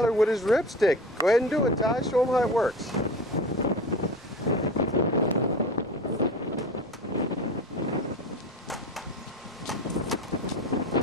Tyler with his ripstick. Go ahead and do it, Ty. Show him how it works.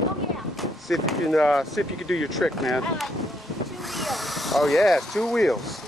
Oh yeah. See if you can uh, see if you can do your trick, man. I like two wheels. Oh yeah, it's two wheels.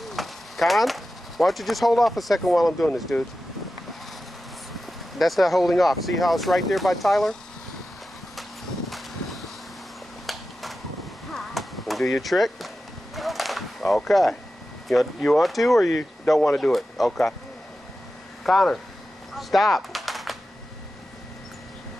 Con, why don't you just hold off a second while I'm doing this, dude? That's not holding off. See how it's right there by Tyler? Huh. And do your trick? Okay. You want, you want to or you don't want to do it? Okay. Connor, stop.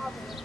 I'll do it.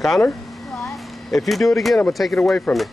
Connor, What? if you do it again, I'm going to take it away from you.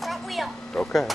Front wheel. Okay.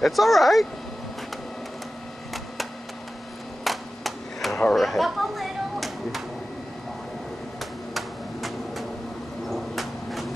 It's all right. All right. up a little.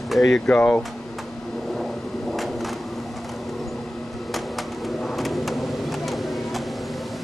There you go.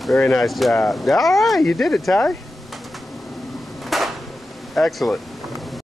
Very nice job. All right, you did it, Ty. Excellent.